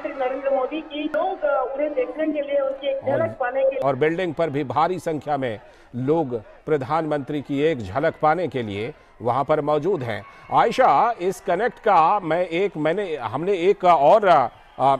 नरेंद्र मोदी की लोग उन्हें देखने के लिए उनकी एक झलक पाने के और बिल्डिंग पर भी भारी संख्या में लोग प्रधानमंत्री की एक झलक पाने के लिए वहाँ पर मौजूद हैं। आयशा इस कनेक्ट का मैं एक मैंने हमने एक और आ, आ,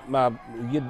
ये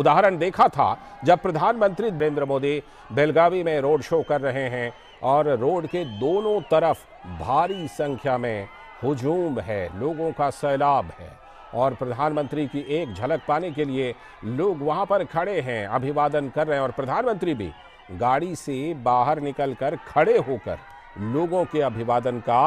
उदाहरण देखा था जब प्रधानमंत्री नरेंद्र मोदी बेलगावी में रोड शो कर रहे हैं और रोड के दोनों तरफ़ भारी संख्या में हुजूम है लोगों का सैलाब है। और प्रधानमंत्री की एक झलक पाने के लिए लोग वहाँ पर खड़े हैं, अभिवादन कर रहे हैं और प्रधानमंत्री भी गाड़ी से बाहर निकलकर खड़े होकर लोगों के अभिवादन का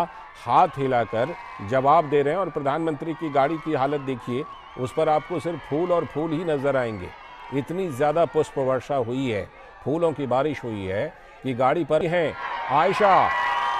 हाथ हिलाकर जवाब दे रहे हैं और प्रधानमंत्री की गाड़ी की हालत देखिए, उस पर आपको सिर्फ़ फूल और फूल ही नज़र आएँगे। इतनी ज़्यादा पुष्प वर्षा हुई है, फूलों की बारिश हुई है कि गाड़ी पर हैं। आयशा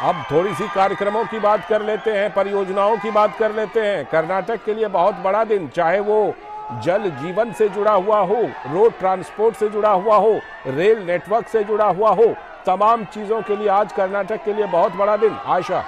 अब थोड़ी सी कार्यक्रमों की बात कर लेते हैं, परियोजनाओं की बात कर लेते हैं। कर्नाटक के लिए बहुत बड़ा दिन, चाहे वो जल जीवन से जुड़ा हुआ हो, रोड ट्रांसपोर्ट से जुड़ा हुआ हो, रेल नेटवर्क से जुड़ा हुआ हो, तमाम चीज़ों के लिए आज कर्नाटक के लिए बहुत बड़ा दिन। आशा।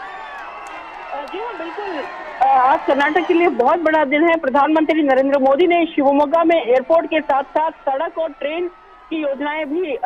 जी हाँ बिल्कुल। आज कर्नाटक के लिए बहुत बड़ा दिन है। प्रधानमंत्री नरेंद्र मोदी ने शिवमोगा में एयरपोर्ट के साथ साथ सड़क और ट्रेन की योजनाएँ भी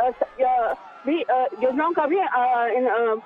भी योजनाओं का भी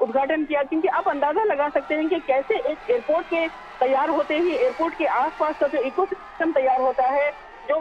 उद्घाटन किया क्योंकि आप अंदाज़ा लगा सकते हैं कि कैसे एक एयरपोर्ट के तैयार होते ही एयरपोर्ट के आसपास का जो इकोसिस्टम तैयार होता है जो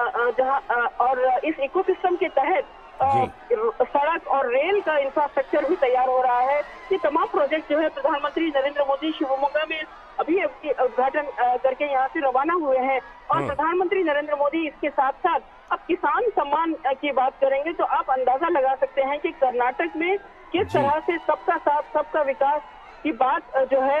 जहाँ और इस इकोसिस्टम के तहत सड़क और रेल का इंफ्रास्ट्रक्चर भी तैयार हो रहा है। ये तमाम प्रोजेक्ट जो है प्रधानमंत्री नरेंद्र मोदी शिवमोगा में अभी उद्घाटन करके यहाँ से रवाना हुए हैं। और प्रधानमंत्री नरेंद्र मोदी इसके साथ साथ अब किसान सम्मान की बात करेंगे तो आप अंदाज़ा लगा सकते हैं कि कर्नाटक में किस तरह से सबका साथ सबका विकास की बात जो है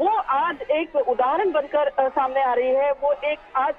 वो आज एक उदाहरण बनकर सामने आ रही है। वो एक आज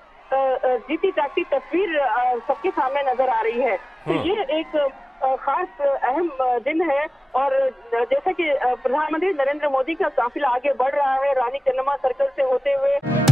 जीती जागती तस्वीर सबके सामने नज़र आ रही है। तो ये एक खास अहम दिन है और जैसा कि प्रधानमंत्री नरेंद्र मोदी का काफिला आगे बढ़ रहा है, रानी चन्नमा सर्कल से होते हुए।